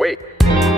Wait.